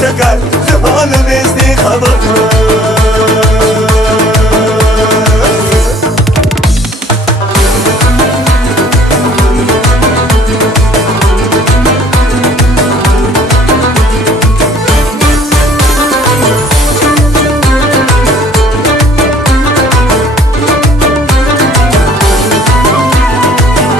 çakar Hanım ezdi kabaklar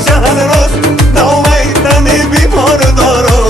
شهر روز نامه تن بیمار دارم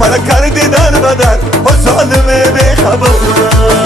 مرا کردی در بدر با ظالمه بخبر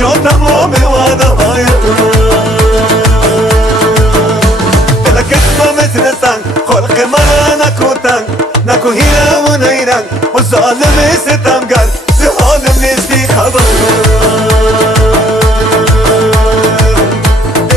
شو تمام وعده های تو. تلکت با مثل سنگ خلق من نکو تنگ نکو هیرم و نیرنگ و ظالم ستمگر ز حالم نیستی خبر.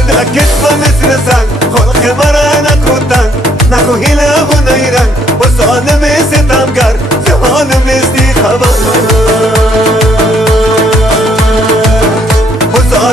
تلکت با مثل سنگ خلق من نکو تنگ نکو هیرم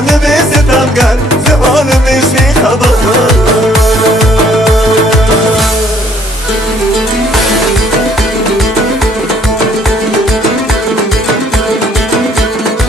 عالم ستمگر ز عالم خبر.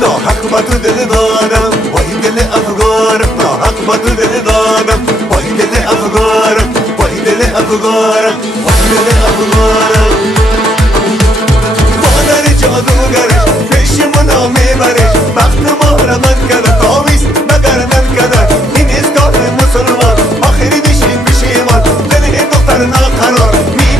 ناحق با تو دل دارم وای دل افگارم ناحق با تو دل دارم وای دل افگارم وای دل افگارم وای دل افگارم